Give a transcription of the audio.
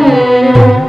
Música